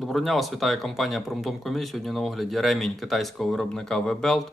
Доброго дня, вас вітає компанія Pромдом.com. Сьогодні на огляді ремінь китайського виробника Webelt.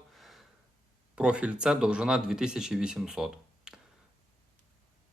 Профіль C довжина 2800.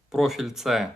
Профіль C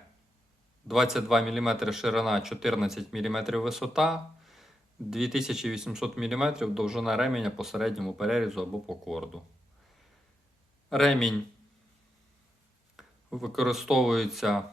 22 мм ширина, 14 мм висота, 2800 мм довжина ременя по середньому перерізу або по корду. Ремінь використовується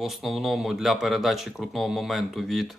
в основному для передачі крутного моменту від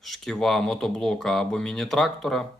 шківа мотоблока або міні-трактора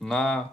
на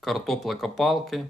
картоплекопалки.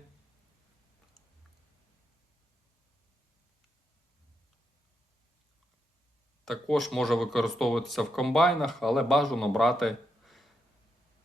Також може використовуватися в комбайнах, але бажано брати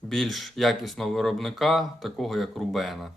більш якісного виробника, такого як Рубена,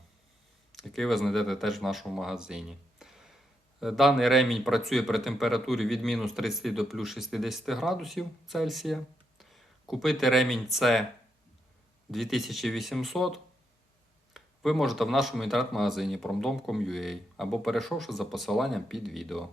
який ви знайдете теж в нашому магазині. Даний ремінь працює при температурі від мінус 30 до плюс 60 градусів Цельсія. Купити ремінь C 2800 ви можете в нашому інтернет-магазині promdom.com.ua або перейшовши за посиланням під відео.